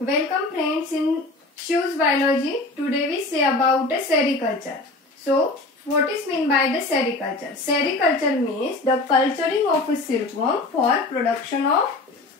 Welcome friends in Shiv's Biology. Today we say about the sericulture. So what is mean by the sericulture? Sericulture means the culturing of a silkworm for production of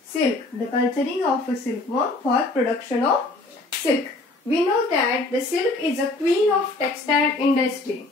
silk. The culturing of a silkworm for production of silk. We know that the silk is a queen of textile industry.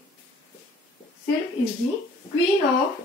Silk is the queen of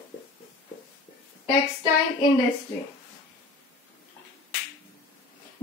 textile industry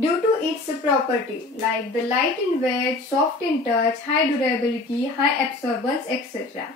due to its property like the light in weight, soft in touch, high durability, high absorbance, etc.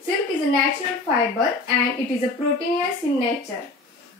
Silk is a natural fiber and it is a proteinous in nature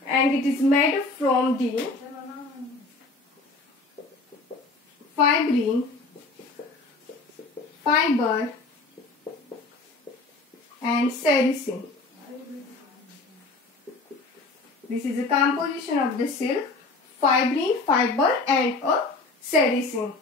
and it is made from the fibroin fiber and sericin. This is a composition of the silk fibroin, fiber and a sericin.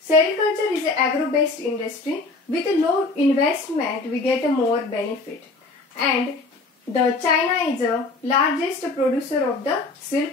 Sericulture is an agro-based industry. With a low investment, we get a more benefit. And the China is the largest producer of the silk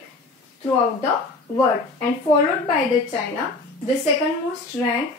throughout the world and followed by the China, the second most rank.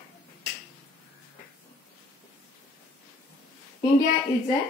India is the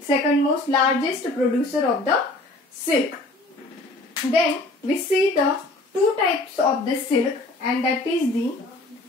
second most largest producer of the silk. Then we see the two types of the silk and that is the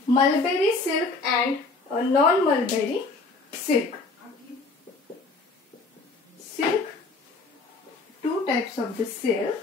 mulberry silk and non-mulberry silk. Silk, two types of the silk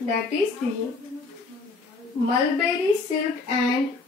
that is the mulberry silk and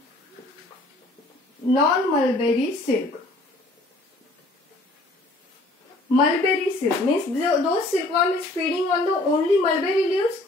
non-mulberry silk. Mulberry silk means those silkworm is feeding on the only mulberry leaves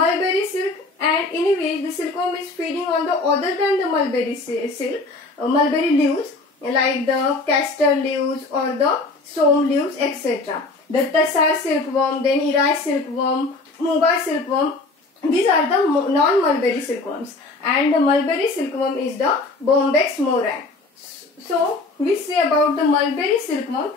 mulberry silk and anyway the silkworm is feeding on the other than the mulberry silk, uh, mulberry leaves like the castor leaves or the som leaves etc. The tassar silkworm, then Eri silkworm, Muga silkworm these are the non-mulberry silkworms and the mulberry silkworm is the Bombyx mori. So we say about the mulberry silkworm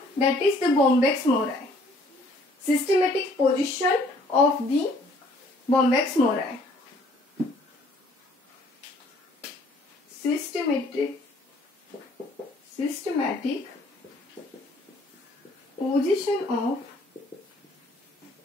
that is the Bombyx mori. Systematic position of the Bombyx mori systematic systematic position of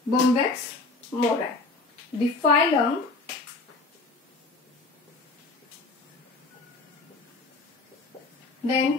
Bombyx mori the phylum then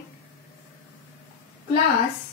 class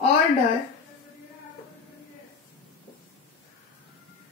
order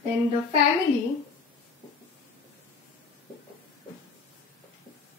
then the family,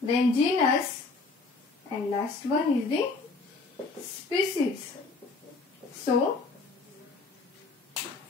then genus and last one is the species. So,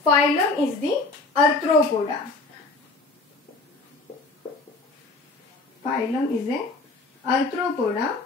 phylum is the Arthropoda. Phylum is a Arthropoda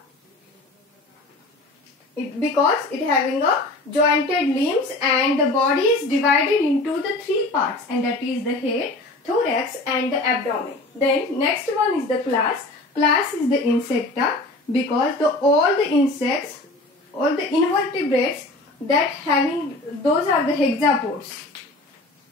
it, because it having a jointed limbs and the body is divided into the three parts and that is the head, thorax and the abdomen. Then next one is the class. Class is the insecta because the all the insects, all the invertebrates that having those are the hexapods.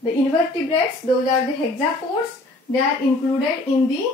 The invertebrates those are the hexapods they are included in the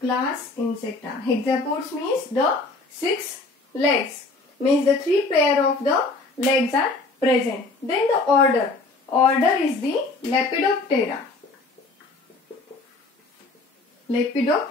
class insecta. Hexapods means the six legs means the three pair of the legs are present. Then the order. Order is the Lepidoptera. Lepidoptera.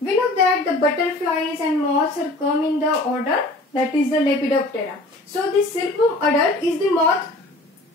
We know that the butterflies and moths are come in the order that is the Lepidoptera. So this silkworm adult is the moth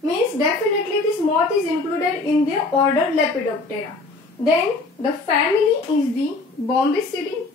means definitely this moth is included in the order Lepidoptera. Then the family is the Bombycidae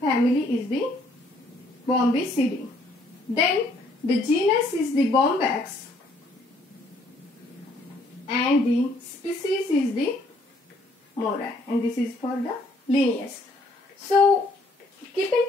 family is the Bombycidae. Then the genus is the Bombyx and the species is the Mora and this is for the lineage. So keep in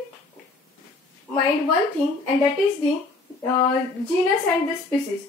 mind one thing and that is the uh, genus and the species.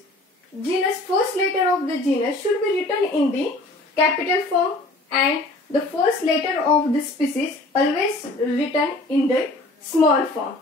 Genus first letter of the genus should be written in the capital form and the first letter of the species always written in the small form.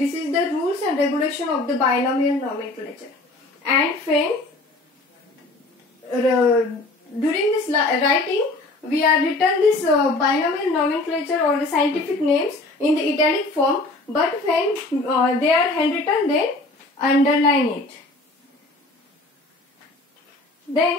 This is the rules and regulation of the binomial nomenclature. And when uh, during this writing we are written this uh, binomial nomenclature or the scientific names in the italic form but when uh, they are handwritten then underline it. Then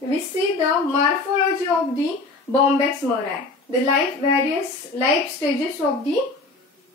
we see the morphology of the Bombyx mori. The life various life stages of the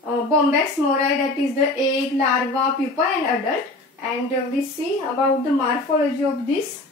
uh, Bombyx mori that is the egg, larva, pupa and adult and uh, we see about the morphology of this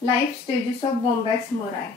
life stages of Bombyx mori.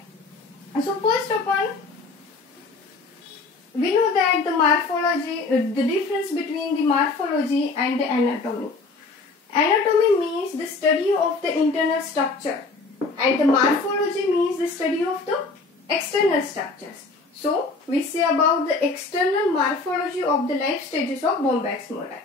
So first of all we know that the morphology, uh, the difference between the morphology and the anatomy. Anatomy means the study of the internal structure and the morphology means the study of the external structures. So, we say about the external morphology of the life stages of Bombyx mori.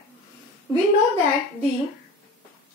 We know that the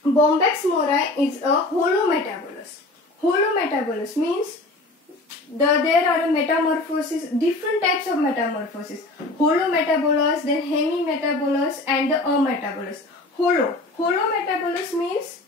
Bombyx mori is a holometabolous. Holometabolous means the, there are metamorphosis, different types of metamorphosis. Holometabolous, then hemimetabolous and the ametabolous. Holo. Holometabolous means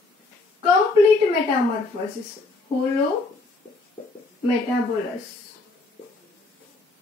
complete metamorphosis. Holometabolous.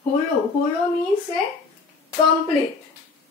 Holo. Holo means a complete.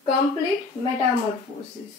Complete metamorphosis.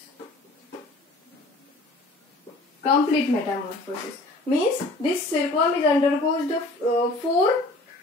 Complete metamorphosis means this silkworm is undergoes the uh, four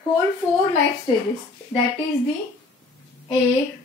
whole four life stages that is the egg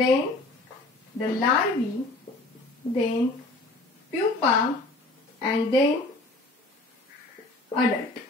then the larvae then pupa and then adult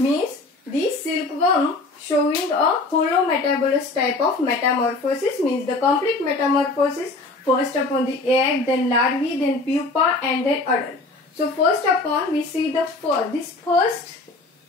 means this silkworm showing a holometabolous type of metamorphosis means the complete metamorphosis first upon the egg then larvae then pupa and then adult. So first upon we see the first, this first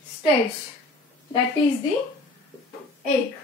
stage that is the egg.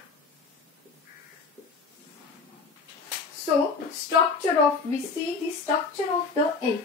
So structure of we see the structure of the egg.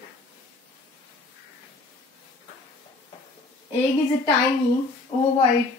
Egg is a tiny ovoid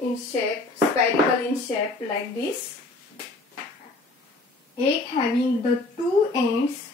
in shape, spherical in shape like this. Egg having the two ends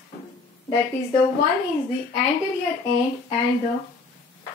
that is the one is the anterior end and the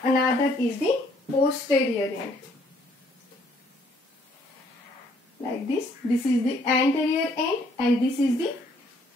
another is the posterior end. Like this. This is the anterior end and this is the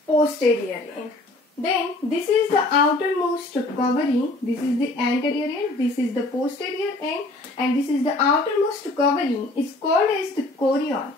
posterior end. Then this is the outermost covering. This is the anterior end. This is the posterior end. And this is the outermost covering. It's called as the chorion.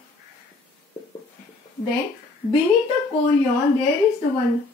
Then beneath the chorion there is the one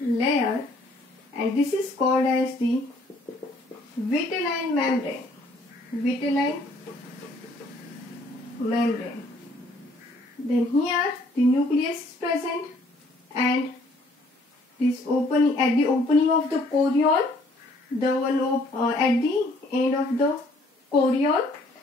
layer and this is called as the vitelline membrane. Vitelline membrane. Then here the nucleus is present and this opening at the opening of the chorion the one uh, at the end of the chorion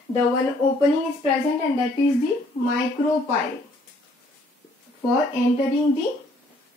the one opening is present and that is the micropyle for entering the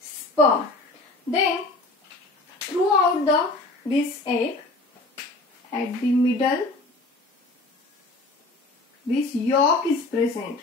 sperm. Then throughout the this egg at the middle this yolk is present.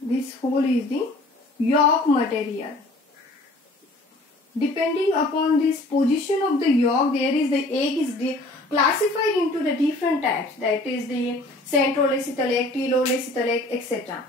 This hole is the yolk material depending upon this position of the yolk there is the egg is classified into the different types. That is the centrolecithal egg, telolecithal egg etc.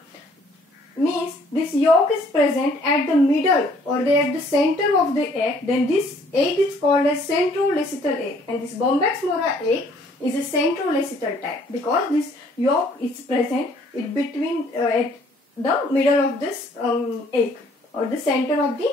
Means this yolk is present at the middle or at the center of the egg. Then this egg is called as centrolecithal egg. And this Bombyx mora egg is a centrolecithal type. Because this yolk is present in between uh, at the middle of this um, egg or the center of the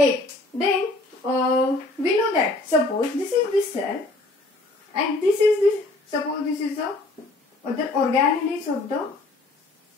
egg. Then uh, we know that suppose this is this cell and this is this suppose this is the other organelles of the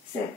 cell.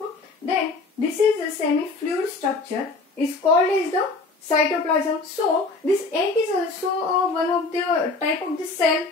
Hmm? Then this is a semi-fluid structure is called as the cytoplasm. So this egg is also uh, one of the type of the cell.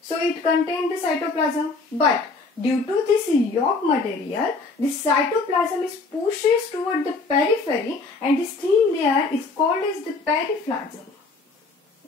So it contains the cytoplasm but Due to this yolk material, the cytoplasm is pushes toward the periphery and this thin layer is called as the periplasm.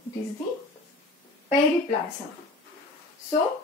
It is the periplasm. So,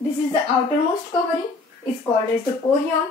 this is the outermost covering is called as the chorion.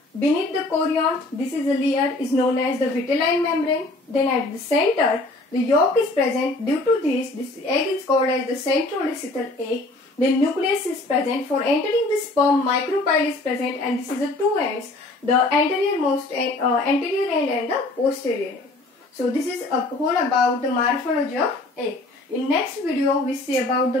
Beneath the chorion, this is a layer is known as the vitelline membrane. Then at the center, the yolk is present. Due to this, this egg is called as the centrolecithal egg. The nucleus is present. For entering the sperm, micropyle is present and this is the two ends, the anterior most end, uh, anterior end and the posterior end. So this is a whole about the morphology of egg. In next video, we see about the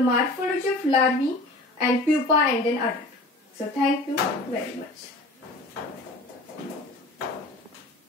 morphology of larvae and pupa and then adult. So thank you very much.